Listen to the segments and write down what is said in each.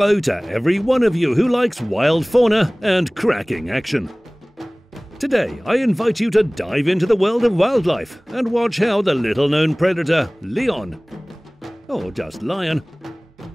Hello to every one of you who likes wild fauna and cracking action. Today, I invite you to dive into the world of wildlife and watch how the little known predator, Lyon, or just lion,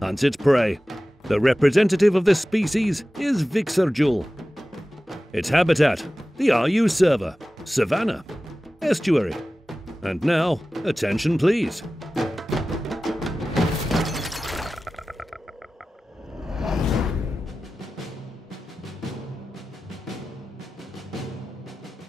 hunts its prey. The representative of this species is Vixarjul. Its habitat, the RU server, savanna, estuary. And now, attention please.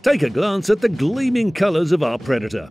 Take a glance at the gleaming colours of our predator.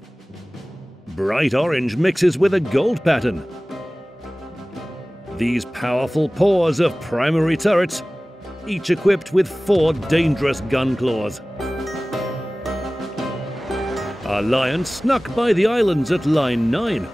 Bright orange mixes with a gold pattern. These powerful paws of primary turrets, each equipped with four dangerous gun claws. Our lion snuck by the islands at line 9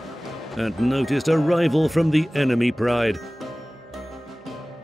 and noticed a rival from the enemy pride.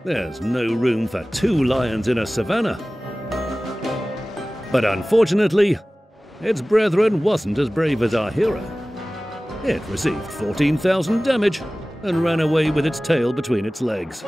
There's no room for two lions in a savannah. But unfortunately, its brethren wasn't as brave as our hero. It received 14,000 damage and ran away with its tail between its legs.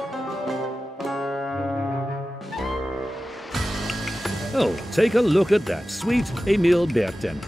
Oh, take a look at that sweet Emile Bertin.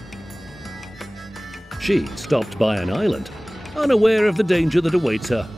She stopped by an island, unaware of the danger that awaits her,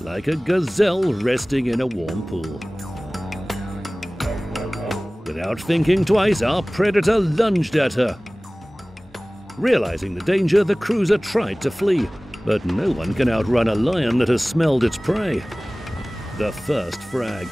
like a gazelle resting in a warm pool. Without thinking twice, our predator lunged at her. Realizing the danger, the cruiser tried to flee, but no one can outrun a lion that has smelled its prey. The first frag.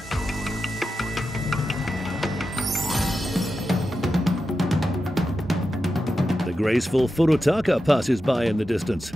The graceful Furutaka passes by in the distance.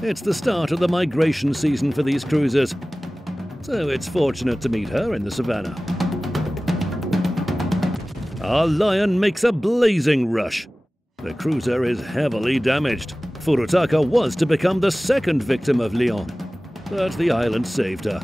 It's the start of the migration season for these cruisers, so it's fortunate to meet her in the savannah. Our lion makes a blazing rush. The cruiser is heavily damaged. Furutaka was to become the second victim of Lyon, but the island saved her.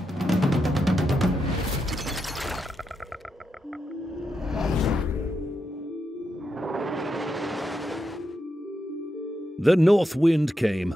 The north wind came.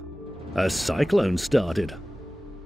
A cyclone started.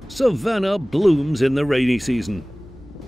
Savannah blooms in the rainy season.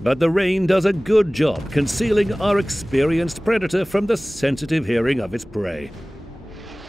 But the rain does a good job concealing our experienced predator from the sensitive hearing of its prey.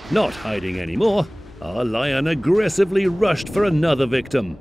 Not hiding anymore, our lion aggressively rushed for another victim.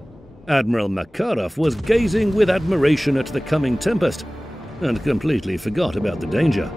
Admiral Makarov was gazing with admiration at the coming tempest and completely forgot about the danger.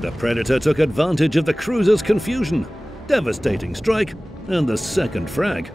The predator took advantage of the cruiser's confusion, devastating strike, and the second frag.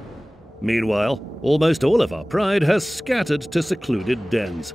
Meanwhile, almost all of our pride has scattered to secluded dens.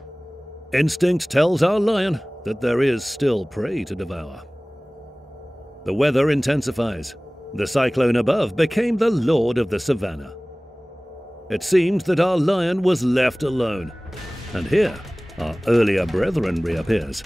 Instinct tells our lion that there is still prey to devour. The weather intensifies. The cyclone above became the lord of the savannah. It seemed that our lion was left alone, and here our earlier brethren reappears.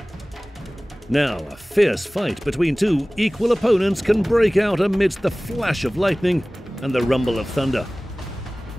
Now, a fierce fight between two equal opponents can break out amidst the flash of lightning and the rumble of thunder.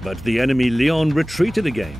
But the enemy Lyon retreated again,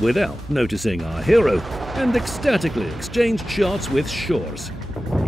without noticing our hero, and ecstatically exchanged shots with Shchors.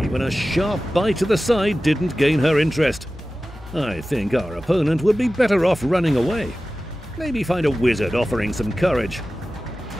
Even a sharp bite to the side didn't gain her interest. I think our opponent would be better off running away. Maybe find a wizard offering some courage.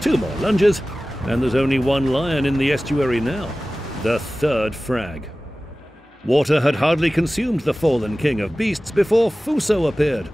Two more lunges, and there's only one lion in the estuary now. The third frag. Water had hardly consumed the fallen king of beasts before Fuso appeared.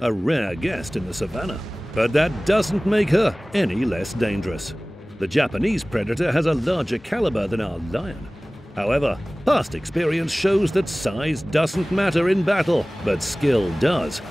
A rare guest in the savannah. But that doesn't make her any less dangerous. The Japanese predator has a larger caliber than our lion. However, past experience shows that size doesn't matter in battle, but skill does.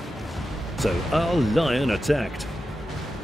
So our lion attacked.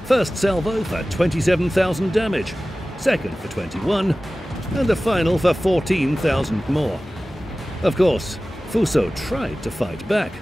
First salvo for 27,000 damage, second for 21, and the final for 14,000 more. Of course, Fuso tried to fight back,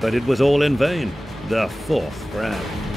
but it was all in vain. The fourth frag.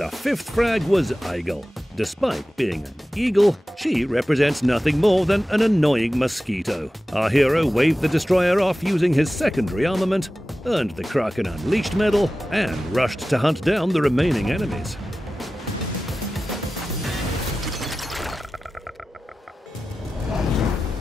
The fifth frag was Aigle. Despite being an eagle, she represents nothing more than an annoying mosquito. Our hero waved the destroyer off using his secondary armament, earned the Kraken Unleashed medal, and rushed to hunt down the remaining enemies.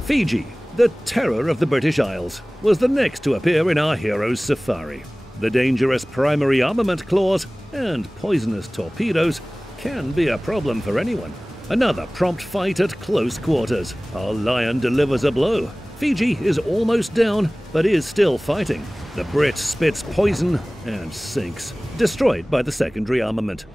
Fiji, the terror of the British Isles, was the next to appear in our hero's safari. The dangerous primary armament claws and poisonous torpedoes can be a problem for anyone. Another prompt fight at close quarters. Our lion delivers a blow. Fiji is almost down, but is still fighting. The Brit spits poison and sinks, destroyed by the secondary armament.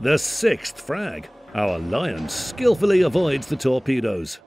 The sixth frag. Our lion skillfully avoids the torpedoes.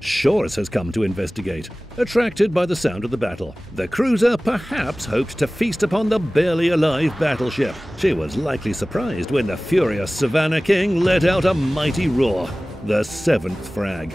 Shchors has come to investigate, attracted by the sound of the battle. The cruiser perhaps hoped to feast upon the barely alive battleship. She was likely surprised when the furious Savannah King let out a mighty roar, the seventh frag.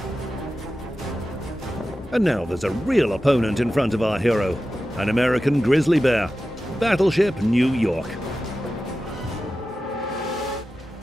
And now there's a real opponent in front of our hero, an American grizzly bear, Battleship New York.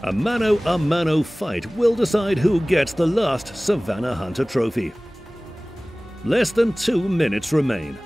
A mano a mano fight will decide who gets the last Savannah Hunter trophy. Less than two minutes remain.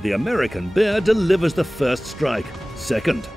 The American bear delivers the first strike, second.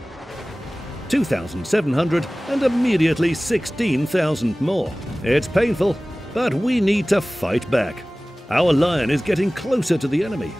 2,700 and immediately 16,000 more. It's painful, but we need to fight back. Our lion is getting closer to the enemy.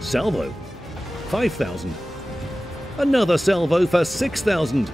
Salvo, 5,000. Another salvo for 6,000.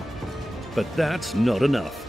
But that's not enough.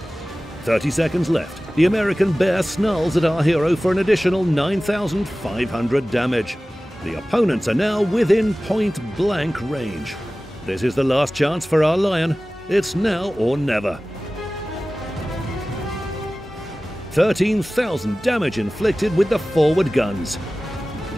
30 seconds left. The American bear snarls at our hero for an additional 9,500 damage. The opponents are now within point blank range. This is the last chance for our lion. It's now or never. 13,000 damage inflicted with the forward guns.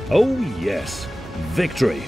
Oh yes, victory.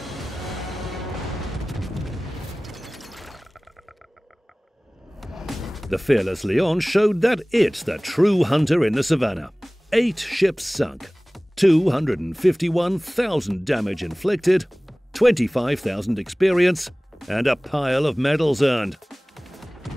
The fearless Lyon showed that it's the true hunter in the savannah. Eight ships sunk, 251,000 damage inflicted, 25,000 experience, and a pile of medals earned.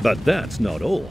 But that's not all.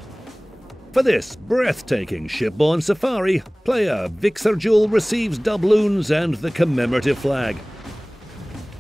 For this breathtaking shipborne safari, player Vixarjul receives doubloons and the commemorative flag.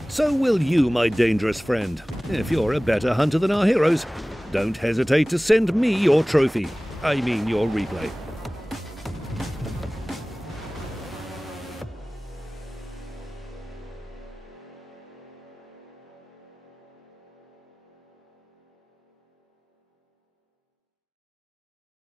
So will you, my dangerous friend, if you're a better hunter than our heroes. Don't hesitate to send me your trophy. I mean your replay.